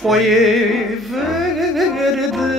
foaie verde.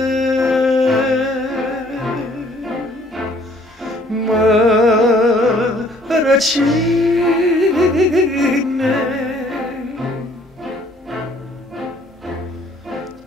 Mărăcine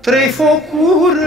Trei focuri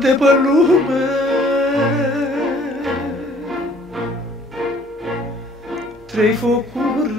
de pe lume Trei focuri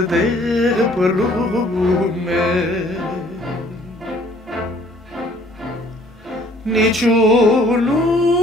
de pe lume Niciunul nu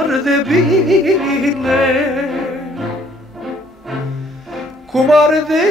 arde bine. Cum arde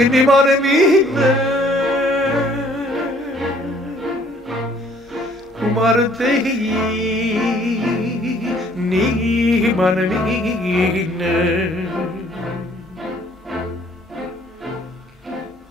inima de mine cum arde inima de mine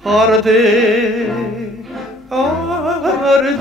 arde arde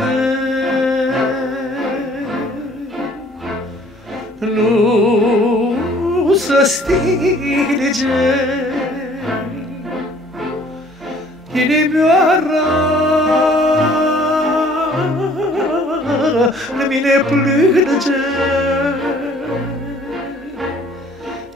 nu să stinge inimioara mine plânge.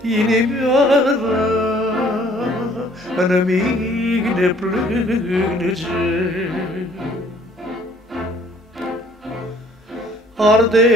Inimioara de mine plânge. Arde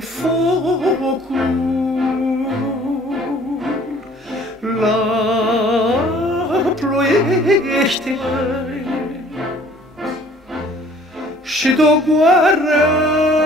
focul la ploiește și dogoarea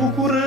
București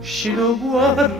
și dogoarea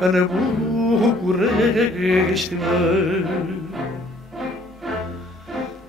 în București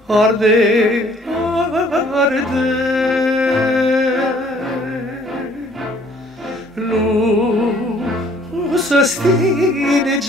arde, arde nu să stinge